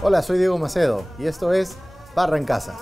Hola, soy Diego Macedo y esto es Barra en Casa.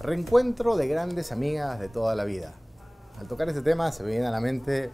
Reencuentro de grandes amigas de toda la vida. Al tocar este tema se me viene a la mente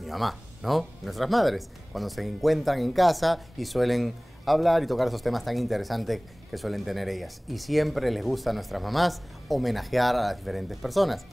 mi mamá, ¿no? Nuestras madres, cuando se encuentran en casa y suelen hablar y tocar esos temas tan interesantes que suelen tener ellas. Y siempre les gusta a nuestras mamás homenajear a las diferentes personas.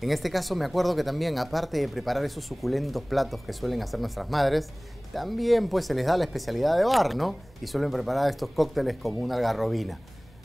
En este caso me acuerdo que también, aparte de preparar esos suculentos platos que suelen hacer nuestras madres, también pues se les da la especialidad de bar, ¿no? Y suelen preparar estos cócteles como una algarrobina.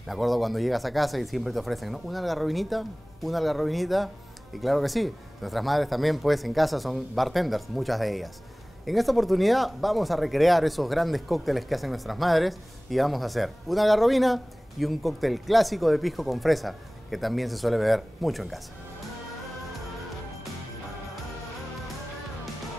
Me acuerdo cuando llegas a casa y siempre te ofrecen, ¿no? Una algarrobinita, una algarrobinita. Y claro que sí, nuestras madres también pues en casa son bartenders, muchas de ellas. En esta oportunidad vamos a recrear esos grandes cócteles que hacen nuestras madres y vamos a hacer una algarrobina y un cóctel clásico de pisco con fresa, que también se suele beber mucho en casa.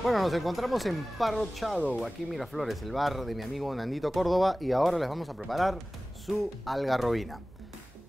Bueno, nos encontramos en Parrot Shadow, aquí en Miraflores, el bar de mi amigo Nandito Córdoba, y ahora les vamos a preparar su algarrobina.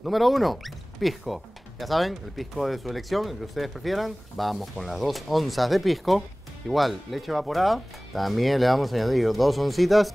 Número uno, pisco. Ya saben, el pisco de su elección, el que ustedes prefieran. Vamos con las dos onzas de pisco. Igual, leche evaporada. También le vamos a añadir dos oncitas.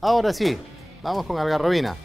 Ahora sí, vamos con algarrobina.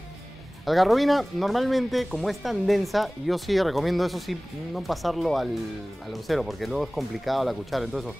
Algarrobina, normalmente, como es tan densa, yo sí recomiendo eso sí, no pasarlo al, al oncero, porque luego es complicado la cuchara. Entonces,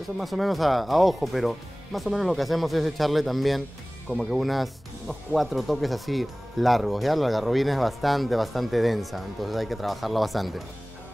eso más o menos a, a, ojo, pero más o menos lo que hacemos es echarle también como que unas, unos cuatro toques así largos. Ya la algarrobina es bastante, bastante densa, entonces hay que trabajarla bastante.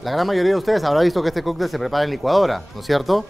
La gran mayoría de ustedes habrá visto que este cóctel se prepara en licuadora, ¿no es cierto?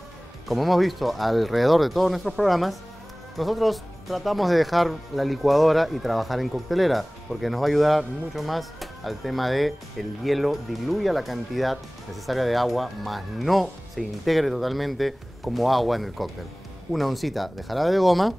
Como hemos visto alrededor de todos nuestros programas, nosotros tratamos de dejar la licuadora y trabajar en coctelera, porque nos va a ayudar mucho más al tema de el hielo diluya la cantidad necesaria de agua, más no se integre totalmente como agua en el cóctel. Una oncita de jarabe de goma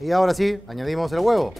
y ahora sí, añadimos el huevo.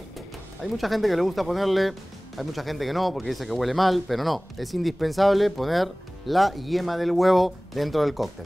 Hay mucha gente que le gusta ponerle, hay mucha gente que no, porque dice que huele mal, pero no, es indispensable poner la yema del huevo dentro del cóctel.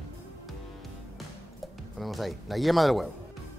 Ponemos ahí, la yema del huevo.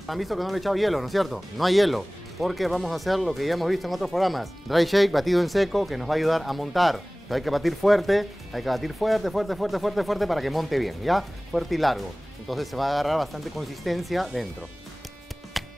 Han visto que no le he echado hielo, ¿no es cierto? No hay hielo, porque vamos a hacer lo que ya hemos visto en otros programas. Dry shake, batido en seco, que nos va a ayudar a montar. Hay que batir fuerte, hay que batir fuerte, fuerte, fuerte, fuerte, fuerte para que monte bien, ¿ya? Fuerte y largo. Entonces se va a agarrar bastante consistencia dentro.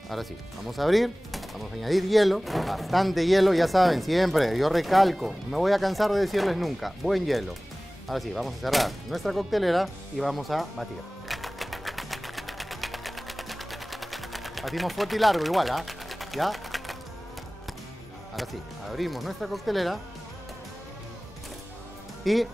Ahora sí, vamos a abrir, vamos a añadir hielo, bastante hielo, ya saben, siempre, yo recalco, no me voy a cansar de decirles nunca, buen hielo. Ahora sí, vamos a cerrar nuestra coctelera y vamos a batir. Batimos fuerte y largo igual, ¿ah? ¿Ya? Ahora sí, abrimos nuestra coctelera y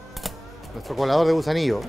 nuestro colador de gusanillo.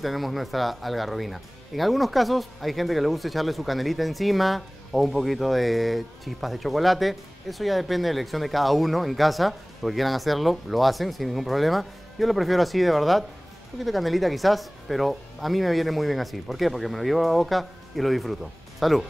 Tenemos nuestra algarrobina. En algunos casos hay gente que le gusta echarle su canelita encima o un poquito de chispas de chocolate. Eso ya depende de la elección de cada uno en casa. Porque quieran hacerlo, lo hacen sin ningún problema. Yo lo prefiero así de verdad. Un poquito de canelita quizás, pero a mí me viene muy bien así. ¿Por qué? Porque me lo llevo a la boca y lo disfruto. ¡Salud!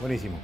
Buenísimo.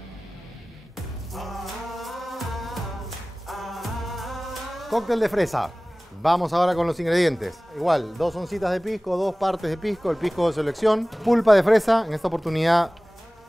Cóctel de fresa. Vamos ahora con los ingredientes. Igual, dos oncitas de pisco, dos partes de pisco, el pisco de selección, pulpa de fresa. En esta oportunidad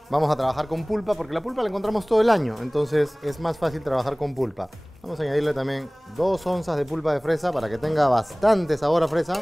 vamos a trabajar con pulpa porque la pulpa la encontramos todo el año, entonces es más fácil trabajar con pulpa. Vamos a añadirle también dos onzas de pulpa de fresa para que tenga bastante sabor a fresa.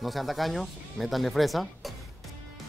No sean tacaños, métanle fresa.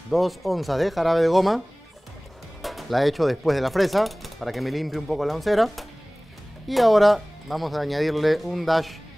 Dos onzas de jarabe de goma. La he hecho después de la fresa para que me limpie un poco la oncera. Y ahora vamos a añadirle un dash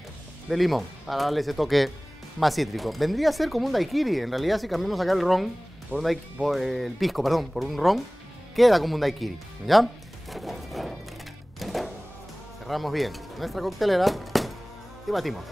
de limón para darle ese toque más cítrico. Vendría a ser como un daiquiri, en realidad si cambiamos acá el ron, por, un por el pisco, perdón, por un ron, queda como un daiquiri, ¿ya? Cerramos bien nuestra coctelera y batimos.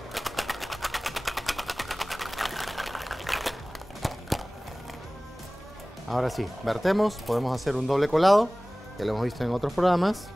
Ahora sí, vertemos, podemos hacer un doble colado, que lo hemos visto en otros programas,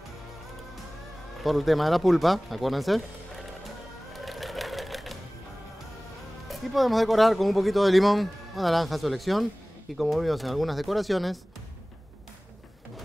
por el tema de la pulpa, acuérdense. Y podemos decorar con un poquito de limón o naranja a su elección. Y como vimos en algunas decoraciones.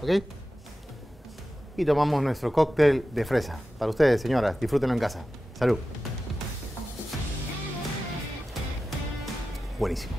¿Ok? Y tomamos nuestro cóctel de fresa. Para ustedes, señoras, disfrútenlo en casa. Salud. Buenísimo.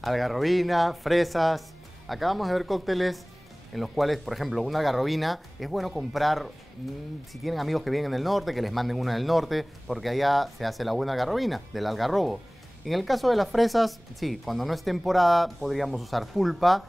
Algarrobina, fresas. Acabamos de ver cócteles en los cuales, por ejemplo, una algarrobina es bueno comprar, mm, si tienen amigos que vienen del norte, que les manden una del norte, porque allá se hace la buena algarrobina, del algarrobo. En el caso de las fresas, sí, cuando no es temporada podríamos usar pulpa,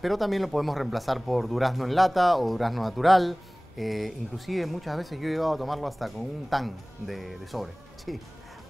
pero también lo podemos reemplazar por durazno en lata o durazno natural. Eh, inclusive muchas veces yo he llegado a tomarlo hasta con un tan de, de sobre. Sí.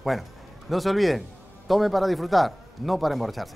Bueno, no se olviden, tome para disfrutar, no para emborracharse.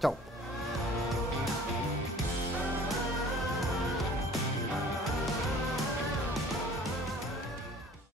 Chao.